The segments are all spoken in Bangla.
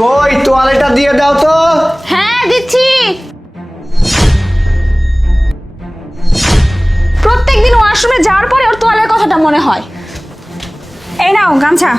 কই তোয়ালেটা দিয়ে দাও তো। হ্যাঁ দিচ্ছি। প্রত্যেকদিন ওয়াশরুমে যাওয়ার পরে ওর তোয়ালের কথাটা মনে হয়। এই নাও গামছা।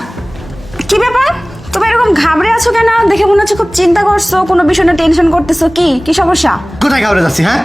কি ব্যাপার? তুমি এরকম ঘাবড়ে আছো কেন? দেখে মনে হচ্ছে খুব চিন্তা করছ কোনো বিষয় নিয়ে টেনশন করতেছো কি? কি সমস্যা? কোথায় খাবার যাচ্ছি হ্যাঁ?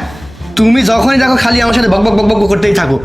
তুমি যখনই দেখো খালি আমার সাথে বক বক বক বক করতেই থাকো।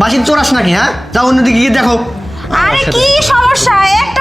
বাসি চোরাস নাকি হ্যাঁ? যাও অন্যদিকে গিয়ে দেখো। আরে কি সমস্যা একটা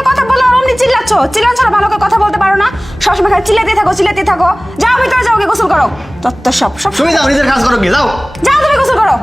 অমনি চিল্লাচ্ছ? চিল্লাচ্ছ না ভালো করে কথা বলতে পারো না। সবসময় খালি চিল্লাতে থাকো চিল্লাতে থাকো। যাও ভিতরে যাও গিয়ে গোসল করো। তত্ত্ব সব সব তুমি যাও নিজের কাজ করো গিয়ে যাও। যাও তুমি গোসল করো।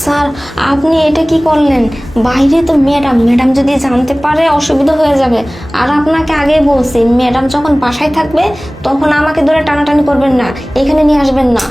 স্যার আপনি এটা কি করলেন? বাইরে তো ম্যাডাম ম্যাডাম যদি জানতে পারে অসুবিধা হয়ে যাবে। আর আপনাকে আগেই বলছি ম্যাডাম যখন বাসায় থাকবে তখন আমাকে ধরে টানাটানি করবেন না। এখানে নিয়ে আসবেন না।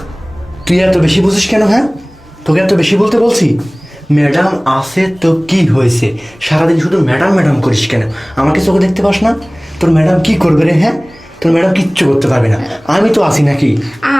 তুই এত বেশি বুঝিস কেন হ্যাঁ? তোকে এত বেশি বলতে বলছি? ম্যাডাম আছে তো কি হয়েছে? সারাদিন শুধু ম্যাডাম ম্যাডাম করিস কেন? আমাকে চোখে দেখতে পাস না? তোর ম্যাডাম কি করবে রে হ্যাঁ? তোর ম্যাডাম কিচ্ছু করতে পারবে না। আমি তো আছি নাকি?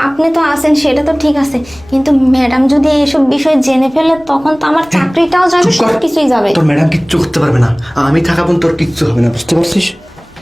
আপনি তো আছেন সেটা তো ঠিক আছে। কিন্তু ম্যাডাম যদি এইসব বিষয় জেনে ফেলে তখন তো আমার চাকরিটাও যাবে সব কিছুই যাবে। তোর ম্যাডাম কিচ্ছু করতে পারবে না। আমি থাকা পর্যন্ত তোর কিচ্ছু হবে না বুঝতে পারছিস?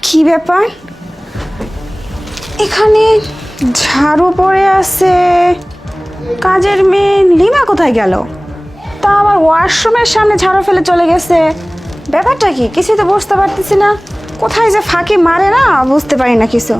কি ব্যাপার? এখানে ঝাড়ু পড়ে আছে। কাজের মেয়ে লিমা কোথায় গেল? তা আবার ওয়াশরুমের সামনে ঝাড়ু ফেলে চলে গেছে। ব্যাপারটা কি? কিছুই তো বুঝতে পারতেছি না। কোথায় যে ফাঁকি মারে না বুঝতে পারি না কিছু।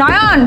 নয়ন!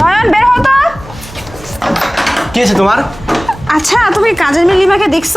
নয়ন বের হতো কি আছে তোমার? আচ্ছা তুমি কাজের মেয়ে লিমাকে দেখছ?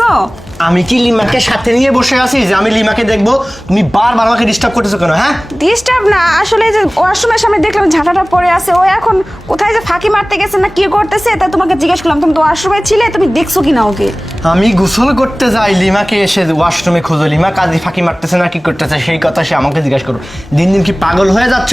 আমি কি লিমাকে সাথে নিয়ে বসে আছি যে আমি লিমাকে দেখব? তুমি বারবার আমাকে ডিস্টার্ব করতেছো কেন হ্যাঁ? ডিস্টার্ব না আসলে যে ওয়াশরুমের সামনে দেখলাম ঝাঁটাটা পড়ে আছে ও এখন কোথায় যে ফাঁকি মারতে গেছে না কি করতেছে তা তোমাকে জিজ্ঞেস করলাম তুমি তো ওয়াশরুমে ছিলে তুমি দেখছ কি না ওকে? আমি গোসল করতে যাই লিমাকে এসে ওয়াশরুমে খোঁজো। লিমা কাজে ফাঁকি মারতেছে না কি করতেছে সেই কথা সে আমাকে জিজ্ঞাসা করো। দিন দিন কি পাগল হয়ে যাচ্ছ?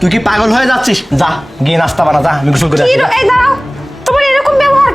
তুই কি পাগল হয়ে যাচ্ছিস? যা গিয়ে নাস্তা বানা যা আমি গোসল করে আসি। এই দাঁড়াও।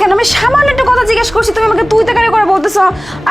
কেন? আমি সামান্য একটা কথা জিজ্ঞেস করছি তুমি আমাকে তুই তাকারি করে বলতেছো?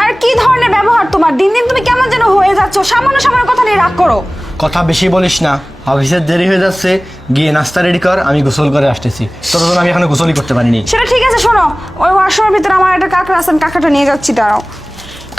আর কি ধরনের ব্যবহার তোমার? দিন দিন তুমি কেমন যেন হয়ে যাচ্ছ? সামান্য সামান্য কথা নিয়ে রাগ করো। কথা বেশি বলিস না। অফিসের দেরি হয়ে যাচ্ছে গিয়ে নাস্তা রেডি কর আমি গোসল করে আসতেছি। ততক্ষণ আমি এখনও গোসলই করতে পারিনি। সেটা ঠিক আছে শোনো। ওই ওয়াশরুমের ভিতরে আমার একটা কাঁকড়া আছে আমি কাঁকড়াটা নিয়ে যাচ্ছি দাঁড়াও।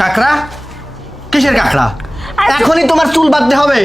কাকড়া? কিসের কাকড়া? আরে এখনই তোমার চুল বাঁধতে হবে।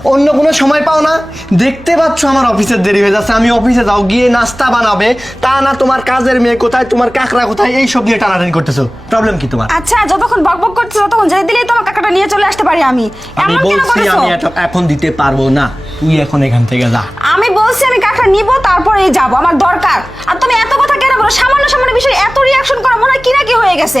অন্য কোনো সময় পাও না। দেখতে পাচ্ছ আমার অফিসের দেরি হয়ে যাচ্ছে। আমি অফিসে যাও গিয়ে নাস্তা বানাবে। তা না তোমার কাজের মেয়ে কোথায় তোমার কাকড়া কোথায় এই সব নিয়ে টানাটানি করতেছো। প্রবলেম কি তোমার? আচ্ছা যতক্ষণ বকবক করছ ততক্ষণ যেতে দিলেই তোমার কাঁকড়াটা নিয়ে চলে আসতে পারি আমি। আমি বলছি আমি এটা এখন দিতে পারব না। তুই এখন এখান থেকে যা। আমি বলছি আমি কাঁকড়া নিব তারপরে যাব। আমার দরকার। আর তুমি এত কথা কেন বলো? সামান্য সামান্য বিষয়ে এত রিয়াকশন করো মনে হয় কি না কি হয়ে গেছে।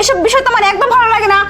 এসব বিষয় তোমার একদম ভালো লাগে না।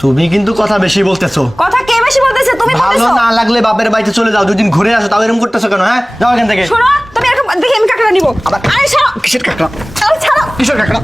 তুমি কিন্তু কথা বেশি বলতেছো। কথা কে বেশি বলতেছে? তুমি ভালো না লাগলে বাপের বাড়িতে চলে যাও দুদিন ঘুরে আসো তাও এরকম করতেছো কেন হ্যাঁ? যাও এখান থেকে। শোনো তুমি এরকম দেখি আমি কাঁকড়া নিব। আবার- আরে ছাড়ো। কিসের কাকড়া? আরে ছাড়ো। কিসের কাকড়া?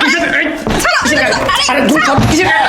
কিসের ছাড়ো। কিসের কাকড়া? আরে, দূর। সব কিসের কাকড়া?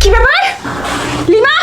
কি ব্যাপার? লিমা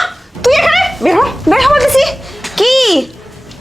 তুই এখানে? বের হ বের হ বলতেছি। কি?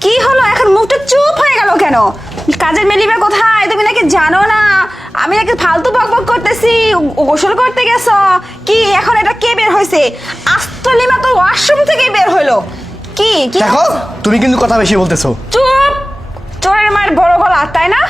কি হলো? এখন মুখটা চুপ হয়ে গেল কেন? কাজের মেলিমা কোথায়? তুমি নাকি জানো না? আমি নাকি ফালতু বকবক করতেছি গোসল করতে গেছ। কি এখন এটা কে বের হয়েছে আস্তলিমা তো ওয়াশরুম থেকে বের হলো কি কি দেখো তুমি কিন্তু কথা বেশি বলতেছো। চুপ! চোরের মায়ের বড় গলা তাই না?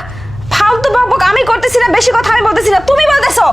ফালতু বকবক আমি করতেছি না বেশি কথা আমি বলতেছি না তুমি বলতেছো।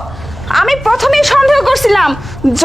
আমি প্রথমেই সন্দেহ করছিলাম।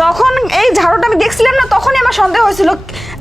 যখন এই ঝাড়ুটা আমি দেখছিলাম না তখনই আমার সন্দেহ হয়েছিল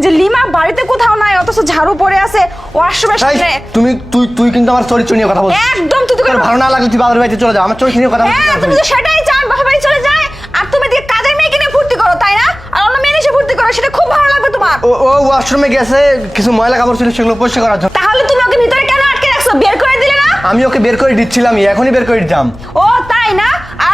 যে লিমা বাড়িতে কোথাও নাই অথচ ঝাড়ু পড়ে আছে ওয়াশরুমের এই, সামনে। তুমি তুই তুই কিন্তু আমার চরিত্র নিয়ে কথা বলছিস। একদম তুই তোর ভালো না লাগলে তুই বাবার বাড়িতে চলে যাও। আমার চরিত্র নিয়ে কথা বলছিস হ্যাঁ তুমি। তো সেটাই চান বাসা বাড়ি চলে যায় আর তুমি দিয়ে কাজের মেয়েকে নিয়ে ফুর্তি করো তাই না? আর অন্য মেয়ে এসে ফুর্তি করো সেটা খুব ভালো লাগবে তোমার। ও ও ওয়াশরুমে গেছে কিছু ময়লা কাপড় ছিল সেগুলো পরিষ্কার করার জন্য। তাহলে তুমি ওকে ভিতরে কেন আটকে রাখছো? বের করে দিলে না? আমি ওকে বের করে দিচ্ছিলাম এখনই বের করে দিতাম। ও তাই না?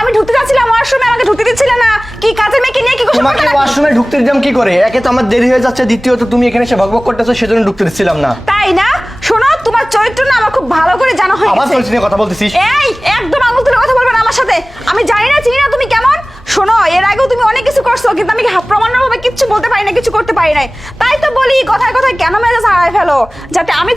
আমি ঢুকতে যাচ্ছিলাম ওয়াশরুমে আমাকে ঢুকতে দিচ্ছিলে না। কি কাজের মেয়েকে নিয়ে কি গোসল তোমাকে ওয়াশরুমে ঢুকতে দিতাম কি করে? একে তো আমার দেরি হয়ে যাচ্ছে দ্বিতীয়ত তুমি এখানে এসে ভকভক করতেছো সেজন্য ঢুকতে দিচ্ছিলাম না। তাই না? শোনো তোমার চরিত্র না আমার খুব ভালো করে জানা হয়ে আবার চরিত্র নিয়ে কথা বলতেছিস? এই একদম আঙুল তুলে কথা বলবে না আমার সাথে। আমি জানি না চিনি না তুমি কেমন। শোনো এর আগেও তুমি অনেক কিছু করছ কিন্তু আমি প্রমাণভাবে কিচ্ছু বলতে পারি না কিছু করতে পারি নাই। তাই তো বলি কথায় কথায় কেন মেজাজ হারায় ফেলো? যাতে আমি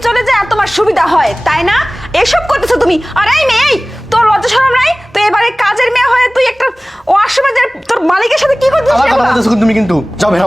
চলে যাই আর তোমার সুবিধা হয় তাই না? এসব করতেছো তুমি। আর এই মেয়ে তোর লজ্জা শরম নাই? তো এবারে কাজের মেয়ে হয়ে তুই একটা ওয়াশরুমে যে তোর মালিকের সাথে কি করছিস আবার কথা বলতেছো তুমি কিন্তু। যাও বের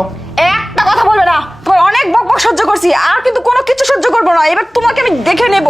একটা কথা বলবে না। তোমার অনেক বক বক সহ্য করছি আর কিন্তু কোনো কিছু সহ্য করব না। এবার তোমাকে আমি দেখে নেব।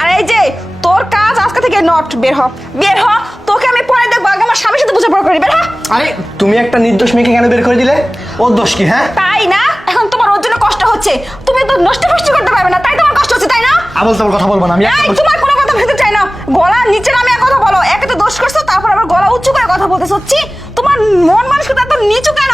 আর এই যে তোর কাজ আজকে থেকে নট বের হ। বের হ তোকে আমি পরে দেখব। আগে আমার স্বামীর সাথে বুঝে পড়া করি বের হ। আরে তুমি একটা নির্দোষ মেয়েকে কেন বের করে দিলে? ওর দোষ কি হ্যাঁ? তাই না? এখন তোমার ওর জন্য কষ্ট হচ্ছে। তুমি তো নষ্ট ফষ্ট করতে পারবে না। তাই তোমার কষ্ট হচ্ছে তাই না? আবল তাবল কথা বলব না আমি তোমার কোনো কথা ভেবে চাই না। গলা নিচে নামে কথা বলো একে তো দোষ করছ তারপর আবার গলা উঁচু করে কথা বলতে সচ্ছি তোমার মন মানসিকতা এত নিচু কেন?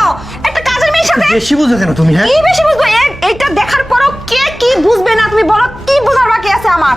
একটা কাজের মেয়ের সাথে বেশি বুঝো কেন তুমি হ্যাঁ? কি বেশি বুঝবে? এইটা দেখার পরও কে কি বুঝবে না তুমি বলো কি বোঝার বাকি আছে আমার?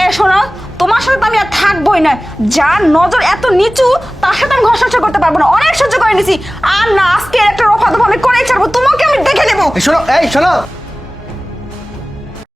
এ শোনো তোমার সাথে তো আমি আর থাকবোই না। যার নজর এত নিচু তার সাথে আমি ঘর সংসার করতে পারব না। অনেক সহ্য করে নিছি। আর না আজকে একটা রফা দফা আমি করেই ছাড়বো। তোমাকে আমি দেখে নেব। এই শোনো এই শোনো।